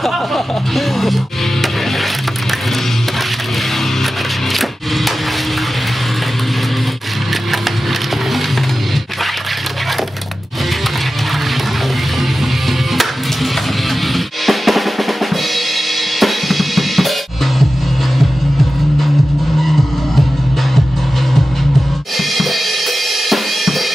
哈哈哈哈哈。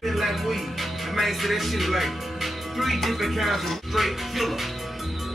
Shit like weed. I might say that shit like three different kinds of straight killer.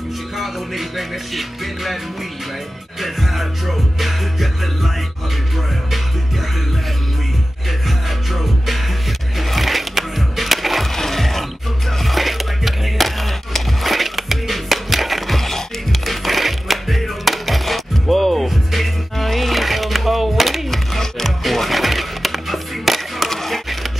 You Chicago niggas think that shit been like weed, right? that hydro.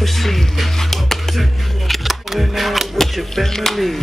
Proceed? Going out with your family.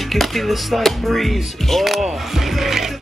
You can feel the slight breeze. Oh.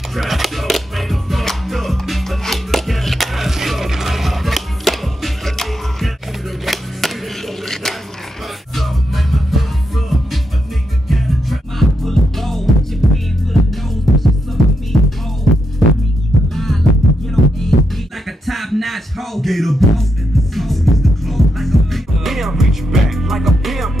Hodge hoe. Gator boss and the sauce is the cloak like a pimp. Damn, reach back like a pimp.